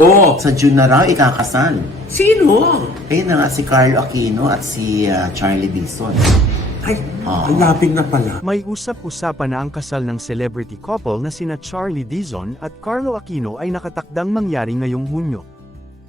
Oh, Sa June na raw, ikakasal. sino? Ayun na nga si Carlo Aquino at si ah, Charlie Dixon. Ay, Ah. ang lapit na pala. May usap-usapan na ang kasal ng celebrity couple na sina Charlie Dizon at Carlo Aquino ay nakatakdang mangyari ngayong Hunyo.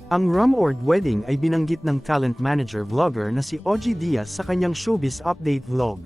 Ang rumored wedding ay binanggit ng talent manager vlogger na si Ogie Diaz sa kanyang showbiz update vlog.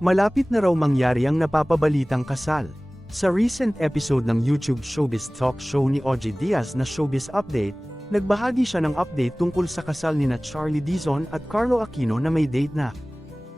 Malapit na raw mangyari ang napapabalitang kasal. Sa recent episode ng YouTube Showbiz Talk Show ni Ogie Diaz na Showbiz Update, nagbahagi siya ng update tungkol sa kasal ni na Charlie Dizon at Carlo Aquino na may date na.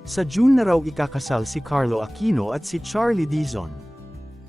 Sa June na raw ikakasal si Carlo Aquino at si Charlie Dizon.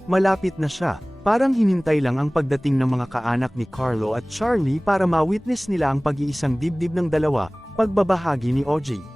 Malapit na siya, parang hinintay lang ang pagdating ng mga kaanak ni Carlo at Charlie para ma-witness nila ang pag-iisang dibdib ng dalawa, pagbabahagi ni OG.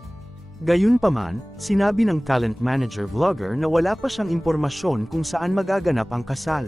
Gayunpaman, sinabi ng talent manager vlogger na wala pa siyang impormasyon kung saan magaganap ang kasal.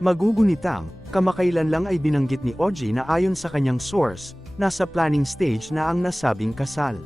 Magugunitang, kamakailan lang ay binanggit ni OG na ayon sa kanyang source, nasa planning stage na ang nasabing kasal.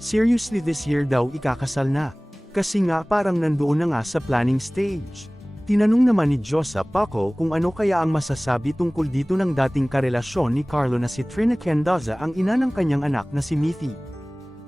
Seriously this year daw ikakasal na. Kasi nga parang nandoon na nga sa planning stage. Tinanong naman ni Josa Paco kung ano kaya ang masasabi tungkol dito ng dating karelasyon ni Carlo na si Trina Kendaza ang ina ng kanyang anak na si Mithy.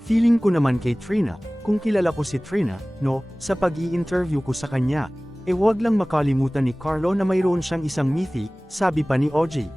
Feeling ko naman kay Trina, kung kilala ko si Trina, no, sa pag-i-interview ko sa kanya, e wag lang makalimutan ni Carlo na mayroon siyang isang Mithy, sabi pa ni OJ.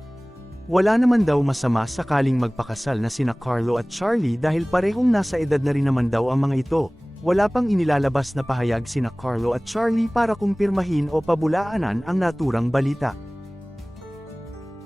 Wala naman daw masama sakaling magpakasal na sina Carlo at Charlie dahil parehong nasa edad na rin naman daw ang mga ito. Wala pang inilalabas na pahayag sina Carlo at Charlie para kumpirmahin o pabulaanan ang naturang balita.